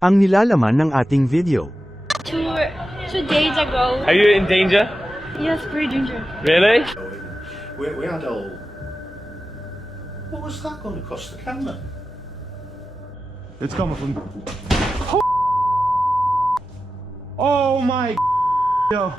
Ang nilalaman ng ating video. Two two days ago. Are you in danger? Yes, pretty danger. Really? We, we had all. What was that going across the camera? It's coming from. Oh my. Yo.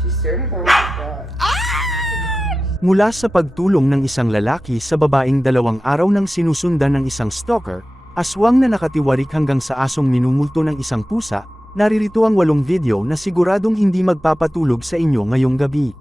She's staring at her. God. Mula sa pagtulong ng isang lalaki sa babaeng dalawang araw nang sinusundan ng isang stalker, aswang na nakatiwarik hanggang sa asong minumulto ng isang pusa, naririto ang walong video na siguradong hindi magpapatulog sa inyo ngayong gabi.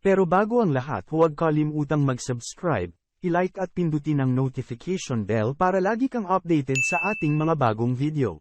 Pero bago ang lahat huwag kalimutang mag-subscribe, i-like at pindutin ang notification bell para lagi kang updated sa ating mga bagong video.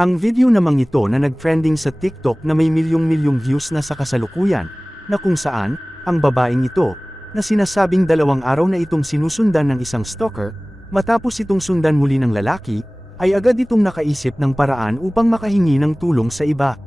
Ang video namang ito na nag-trending sa TikTok na may milyong-milyong views na sa kasalukuyan, na kung saan, ang babaeng ito, na sinasabing dalawang araw na itong sinusundan ng isang stalker, matapos itong sundan muli ng lalaki, ay agad itong nakaisip ng paraan upang makahingi ng tulong sa iba.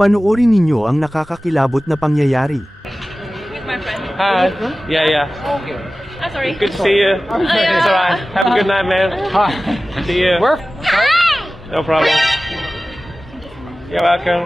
Panoorin ninyo ang nakakakilabot na pangyayari. With my friend. Hi. Yeah, yeah. Ah, sorry. Good to see you. It's alright. Have a good night, man. Hi. See you. No problem. You're welcome.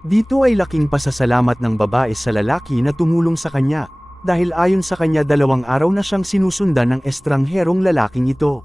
Dito ay laking pasasalamat ng babae sa lalaki na tumulong sa kanya, dahil ayon sa kanya dalawang araw na siyang sinusundan ng estrangherong lalaking ito.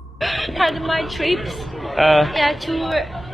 Had my trips. Uh, Yeah, two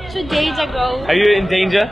two days ago. are you in danger?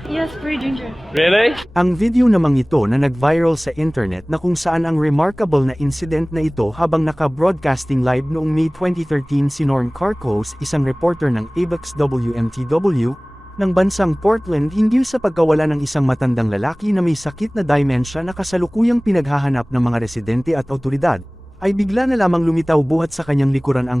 Yes, pretty danger. Really? Ang video namang ito na nag-viral sa internet na kung saan ang remarkable na incident na ito habang naka-broadcasting live noong May 2013 si Norm Carcos, isang reporter ng ABEX WMTW, ng bansang Portland hinggil sa pagkawala ng isang matandang lalaki na may sakit na dementia na kasalukuyang pinaghahanap ng mga residente at otoridad, ay bigla na lamang lumitaw buhat sa kanyang likuran ang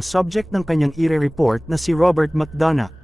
subject ng kanyang ire-report na si Robert McDonough.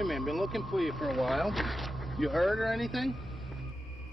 Man. Been looking for you for a while. You heard or anything?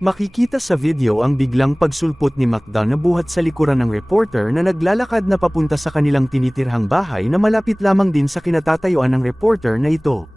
Makikita sa video ang biglang pagsulpot ni McDonough na buhat sa likuran ng reporter na naglalakad na papunta sa kanilang tinitirhang bahay na malapit lamang din sa kinatatayuan ng reporter na ito.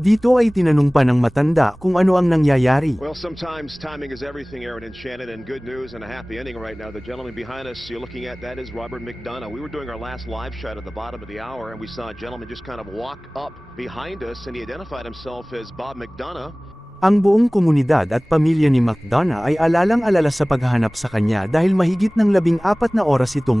Dito ay tinanong pa ng matanda kung ano ang nangyayari. Well, sometimes timing is everything, Aaron and Shannon, and good news and a happy ending right now. The gentleman behind us you're looking at, that is Robert McDonough. We were doing our last live shot at the bottom of the hour, and we saw a gentleman just kind of walk up behind us, and he identified himself as Bob McDonough. Ang buong komunidad at pamilya ni McDonough ay alalang-alala sa paghahanap sa kanya dahil mahigit ng labing apat na oras itong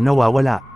nawawala.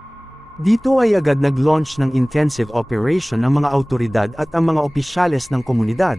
Dito ay agad nag-launch ng intensive operation ng mga autoridad at ang mga opisyales ng komunidad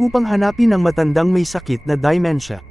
upang hanapin ang matandang may sakit na dementia.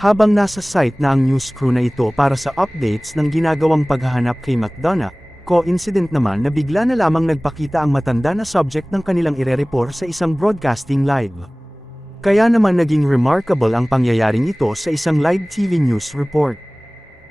Habang nasa site na ang news crew na ito para sa updates ng ginagawang paghahanap kay McDonough, coincident naman na bigla na lamang nagpakita ang matanda na subject ng kanilang ire-report sa isang broadcasting live. Kaya naman naging remarkable ang pangyayaring ito sa isang live TV news report.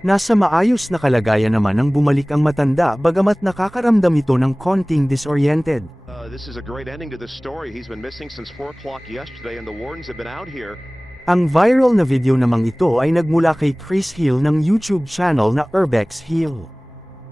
Nasa maayos na kalagayan naman ang bumalik ang matanda bagamat nakakaramdam ito ng konting disoriented. Uh, this is a great ending to this story. He's been missing since 4 o'clock yesterday, and the wardens have been out here. Ang viral na video namang ito ay nagmula kay Chris Hill ng YouTube channel na Urbex Hill.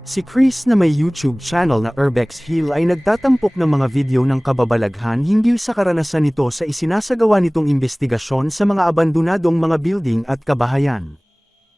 Si Chris na may YouTube channel na Urbex Hill ay nagtatampok ng mga video ng kababalaghan hinggil sa karanasan nito sa isinasagawa nitong investigasyon sa mga abandonadong mga building at kabahayan.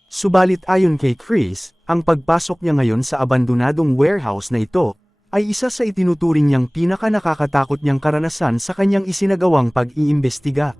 Subalit ayon kay Chris, ang pagpasok niya ngayon sa abandonadong warehouse na ito, ay isa sa itinuturing niyang pinaka nakakatakot niyang karanasan sa kanyang isinagawang pag-iimbestiga.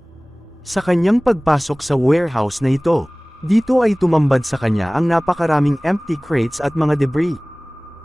Sa kanyang pagpasok sa warehouse na ito, dito ay tumambad sa kanya ang napakaraming empty crates at mga debris.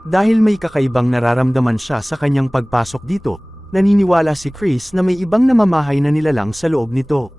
Dahil may kakaibang nararamdaman siya sa kanyang pagpasok dito, naniniwala si Chris na may ibang namamahay na nilalang sa loob nito.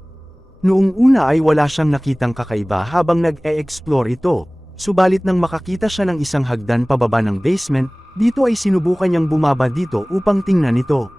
Noong una ay wala siyang nakitang kakaiba habang nag-e-explore ito, subalit nang makakita siya ng isang hagdan pababa ng basement, dito ay sinubukan niyang bumaba dito upang tingnan ito.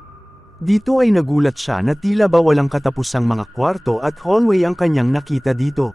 Dito ay nagulat siya na tila ba walang katapusang mga kwarto at hallway ang kanyang nakita dito.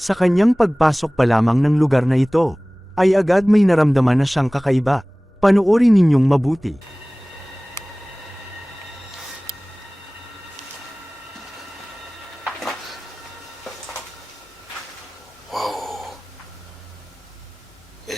Sa kanyang pagpasok pa lamang ng lugar na ito, ay agad may naramdaman na siyang kakaiba. Panoorin ninyong mabuti.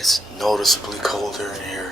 It's noticeably colder in here.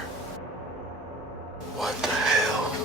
What the hell?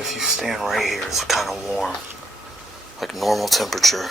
If you stand right here, it's kind of warm. Like normal temperature.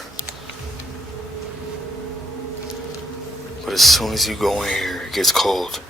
But as soon as you go in here, it gets cold.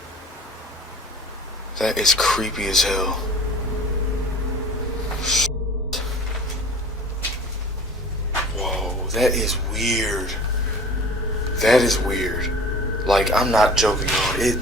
That is creepy as hell. Whoa, that is weird. That is weird. Like, I'm not joking, y'all. It.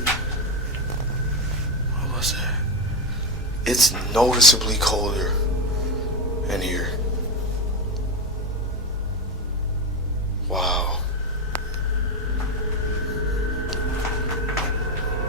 What was that? It's noticeably colder in here. Wow.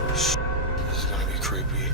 This is gonna be creepy.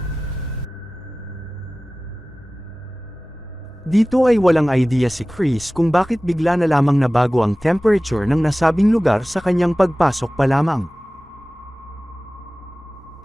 Dito ay walang idea si Chris kung bakit bigla na lamang nabago ang temperature ng nasabing lugar sa kanyang pagpasok pa lamang.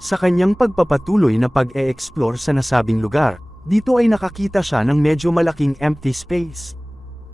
Sa kanyang pagpapatuloy na pag-e-explore sa nasabing lugar, dito ay nakakita siya ng medyo malaking empty space.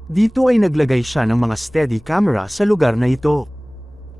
Dito ay naglagay siya ng mga steady camera sa lugar na ito.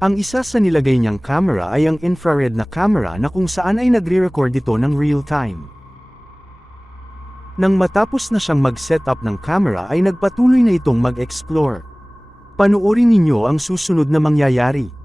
Ang isa sa nilagay niyang camera ay ang infrared na camera na kung saan ay nagre-record ito ng real time. Nang matapos na siyang mag-set up ng camera ay nagpatuloy na itong mag-explore. Panoorin ninyo ang susunod na mangyayari.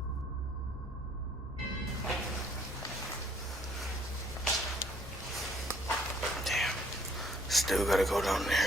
Still gotta go down there,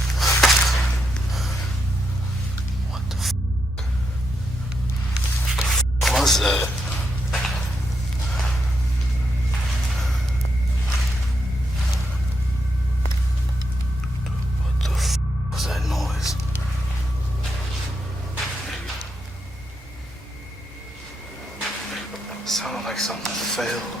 Sounded like something fell.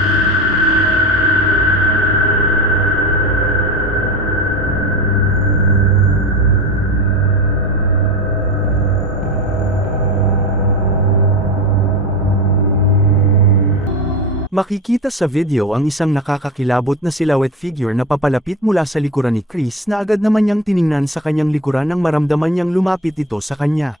Makikita sa video ang isang nakakakilabot na silhouette figure na papalapit mula sa likuran ni Chris na agad naman niyang tiningnan sa kanyang likuran nang maramdaman niyang lumapit ito sa kanya.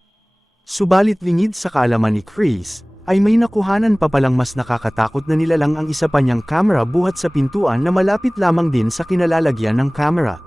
Subalit lingid sa kaalaman ni Chris, ay may nakuhanan pa palang mas nakakatakot na nilalang ang isa pa niyang camera buhat sa pintuan na malapit lamang din sa kinalalagyan ng camera.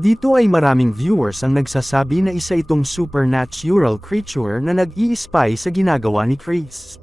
Dito ay maraming viewers ang nagsasabi na isa itong supernatural creature na nag-i-spy sa ginagawa ni Chris.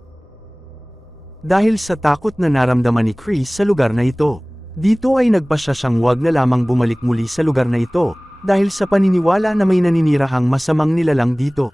Dahil sa takot na naramdaman ni Chris sa lugar na ito, dito ay nagpasya siyang wag na lamang bumalik muli sa lugar na ito, dahil sa paniniwala na may naninirahang masamang nilalang dito.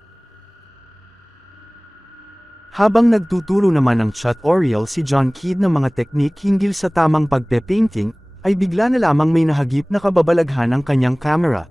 Habang nagtuturo naman ng tutorial si John Kidd ng mga teknik hinggil sa tamang pagpe-painting, ay bigla na lamang may nahagip na kababalaghan ng kanyang camera.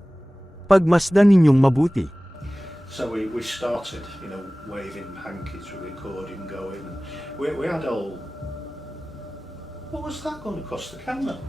Pagmasdan ninyong mabuti. So we, we started, you know, waving hankies, recording going. And we, we had all. What was that going across the camera?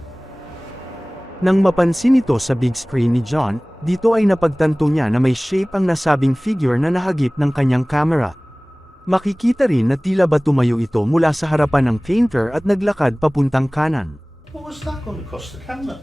Nang mapansin ito sa big screen ni John, dito ay napagtanto niya na may shape ang nasabing figure na nahagip ng kanyang camera. Makikita rin na tila ba tumayo ito mula sa harapan ng painter at naglakad papuntang kanan. What was that going across the camera?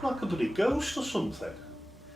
Like a bloody ghost or something.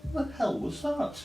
What the hell was that?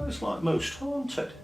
That was like most haunted.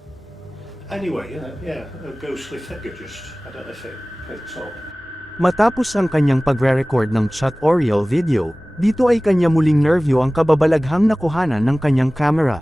Anyway, yeah, yeah, a ghostly figure just, I don't know if it picked up. Matapos ang kanyang pagre-record ng tutorial video, Dito ay kanya muling nervyo ang kababalaghang nakuhanan ng kanyang camera.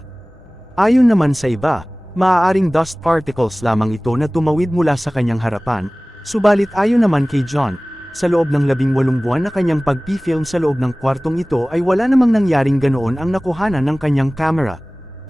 Ayon naman sa iba, maaaring dust particles lamang ito na tumawid mula sa kanyang harapan, subalit ayon naman kay John, sa loob ng labing walong buwan na kanyang pagpi-film sa loob ng kwartong ito ay wala namang nangyaring ganoon ang nakuhanan ng kanyang camera.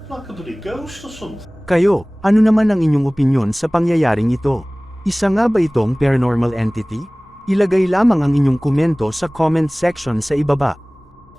Like a bloody ghost or something. Kayo, ano naman ang inyong opinyon sa pangyayaring ito? Isa nga ba itong paranormal entity? Ilagay lamang ang inyong komento sa comment section sa ibaba.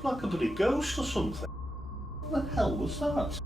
Like a bloody ghost or something. What the hell was that?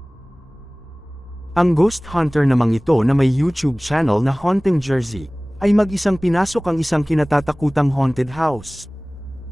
Ang ghost hunter namang ito na may YouTube channel na Haunting Jersey, ay mag-isang pinasok ang isang kinatatakutang haunted house.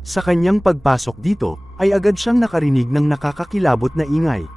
Sa kanyang pagpasok dito, ay agad siyang nakarinig ng nakakakilabot na ingay.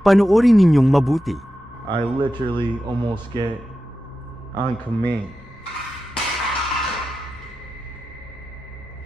Panoorin ninyong mabuti. I literally almost get on command.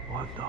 What the?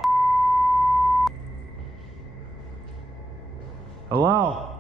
Hello?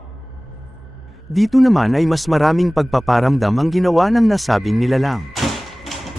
Dito naman ay mas maraming pagpaparamdam ang ginawa ng nasabing nilalang.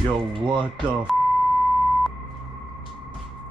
Yo, what the?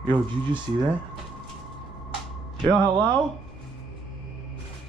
Yo, did you see that? Yo, hello?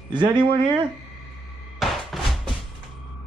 Is anyone here?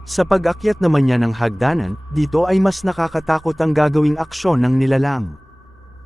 Sa pag-akyat naman niya ng hagdanan, dito ay mas nakakatakot ang gagawing aksyon ng nilalang.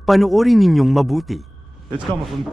Panoorin ninyong mabuti. It's coming from.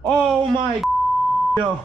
Oh my yo.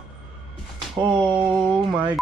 Oh my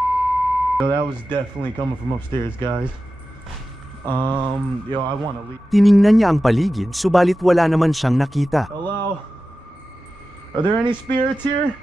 yo, that was definitely coming from upstairs, guys. Um, yo, I want to leave. Tiningnan niya ang paligid subalit wala naman siyang nakita. Hello? Are there any spirits here?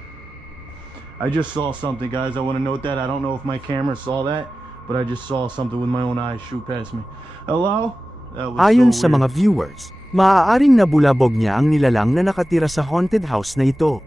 I just saw something, guys. I want to note that. I don't know if my camera saw that, but I just saw something with my own eyes shoot past me. Hello? That was Ayon so sa weird. mga viewers, maaaring nabulabog niya ang nilalang na nakatira sa haunted house na ito.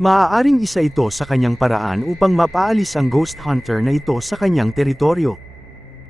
Maaaring isa ito sa kanyang paraan upang mapaalis ang ghost hunter na ito sa kanyang teritoryo.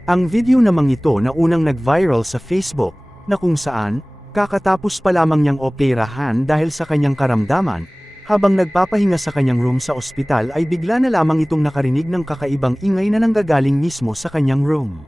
Ang video namang ito na unang nag-viral sa Facebook, na kung saan, kakatapos pa lamang niyang operahan dahil sa kanyang karamdaman, habang nagpapahinga sa kanyang room sa ospital ay bigla na lamang itong nakarinig ng kakaibang ingay na nanggagaling mismo sa kanyang room.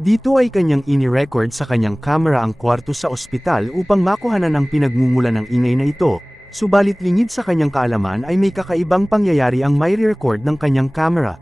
Dito ay kanyang ini-record sa kanyang camera ang kwarto sa ospital upang makuhanan ang pinagmumula ng ingay na ito, subalit lingid sa kanyang kaalaman ay may kakaibang pangyayari ang may record ng kanyang camera.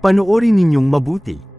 Panoorin ninyong mabuti.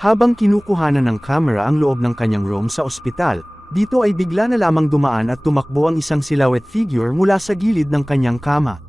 Habang kinukuhanan ng camera ang loob ng kanyang room sa ospital, dito ay bigla na lamang dumaan at tumakbo ang isang silhouette figure mula sa gilid ng kanyang kama.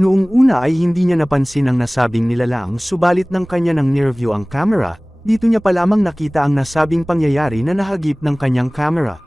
Noong una ay hindi niya napansin ang nasabing nilalang subalit ng kanya ng nearview ang camera, dito niya pa lamang nakita ang nasabing pangyayari na nahagip ng kanyang camera.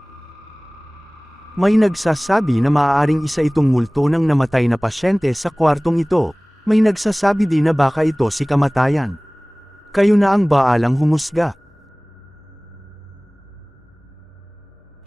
May nagsasabi na maaaring isa itong multo ng namatay na pasyente sa kwartong ito, may nagsasabi din na baka ito si kamatayan. Kayo na ang baalang humusga.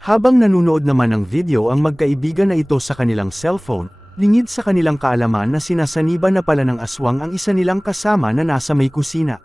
Habang nanunood naman ng video ang magkaibigan na ito sa kanilang cellphone, lingid sa kanilang kaalaman na sinasaniba na pala ng aswang ang isa nilang kasama na nasa may kusina.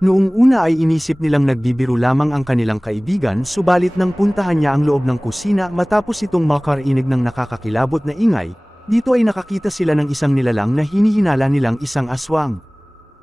Noong una ay inisip nilang nagbibiro lamang ang kanilang kaibigan subalit nang puntahan niya ang loob ng kusina matapos itong makarinig ng nakakakilabot na ingay, dito ay nakakita sila ng isang nilalang na hinihinala nilang isang aswang.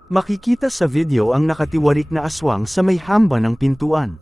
Makikita sa video ang nakatiwarik na aswang sa may hamba ng pintuan.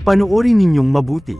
Panoorin ninyong mabuti.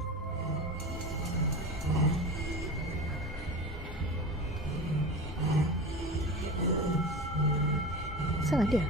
Saan dia?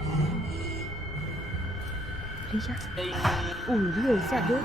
Lihat. Oh, dia Izzat dia.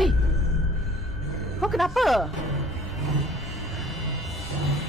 Eh. Kau kenapa?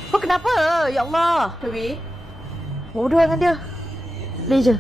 Kau kenapa? Ya Allah. Bodoh dengan dia. Leja.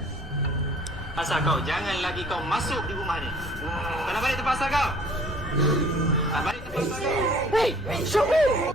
Asal kau jangan lagi kau masuk di rumah ni. Kau nak balik tempat asal kau? Ah, balik tempat asal kau. Hei, Syukri.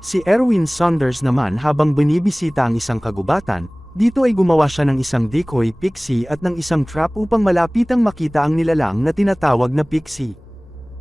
Si Erwin Saunders naman habang binibisita ang isang kagubatan, Dito ay gumawa siya ng isang decoy pixie at ng isang trap upang malapitang makita ang nilalang na tinatawag na pixie.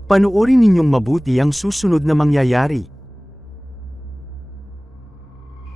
Panoorin ninyong mabuti ang susunod na mangyayari.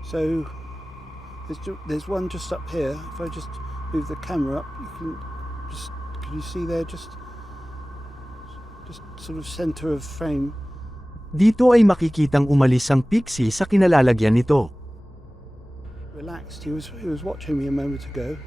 So there's, there's one just up here. If I just move the camera up, you can just can you see there just just sort of center of frame. Dito ay makikitang umalis ang pixie sa kinalalagyan nito. Relaxed. He was he was watching me a moment ago.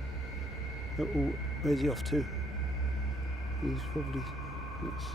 Oh, where's he off to? He's probably. It's,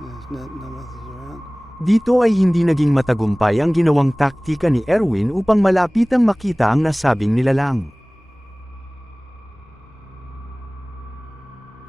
there's no, none others around. Dito ay hindi naging matagumpay ang ginawang taktika ni Erwin upang malapitang makita ang nasabing nilalang.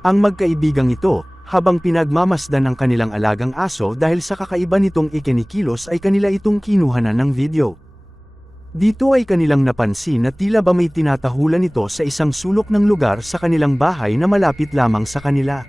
Ang magkaibigang ito, habang pinagmamasdan ng kanilang alagang aso dahil sa kakaiba nitong ikinikilos ay kanila itong kinuhanan ng video. Dito ay kanilang napansin na tila ba may tinatahulan ito sa isang sulok ng lugar sa kanilang bahay na malapit lamang sa kanila.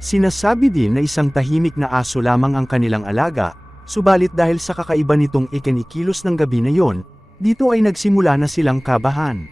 Sinasabi din na isang tahimik na aso lamang ang kanilang alaga, subalit dahil sa kakaiba nitong ikinikilos ng gabi na yon, dito ay nagsimula na silang kabahan.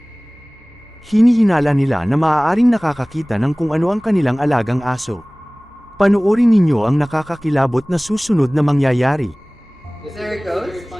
Hinihinala nila na maaaring nakakakita ng kung ano ang kanilang alagang aso. Panoorin ninyo ang nakakakilabot na susunod na mangyayari. Is there a ghost?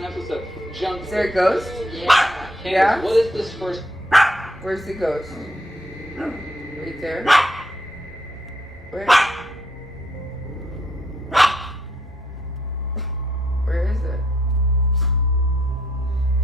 Is there a ghost? Yeah? What is this first? Where's the ghost? Right there? Where? Where is it?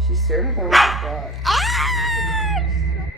She's staring at the spot.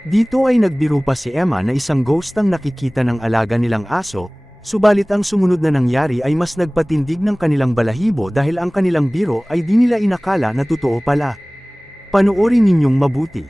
Dito ay nagbiro pa si Emma na isang ghost ang nakikita ng alaga nilang aso, subalit ang sumunod na nangyari ay mas nagpatindig ng kanilang balahibo dahil ang kanilang biro ay di nila inakala na totoo pala. Panoorin ninyong mabuti.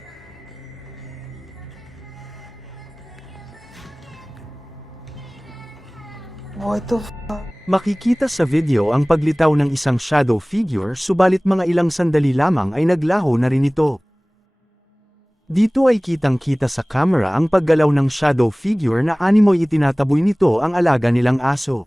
What the? Makikita sa video ang paglitaw ng isang shadow figure subalit mga ilang sandali lamang ay naglaho na rin ito. Dito ay kitang-kita sa camera ang paggalaw ng shadow figure na animoy itinataboy nito ang alaga nilang aso.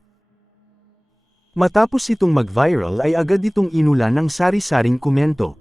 Matapos itong mag-viral ay agad itong inulan ng sari-saring komento.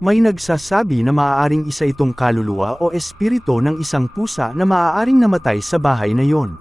May nagsasabi na maaaring isa itong kaluluwa o espiritu ng isang pusa na maaaring namatay sa bahay na yon.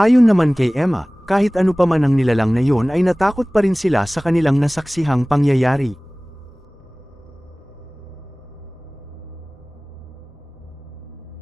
Ayon naman kay Emma, kahit ano pa man ang nilalang na yon ay natakot pa rin sila sa kanilang nasaksihang pangyayari.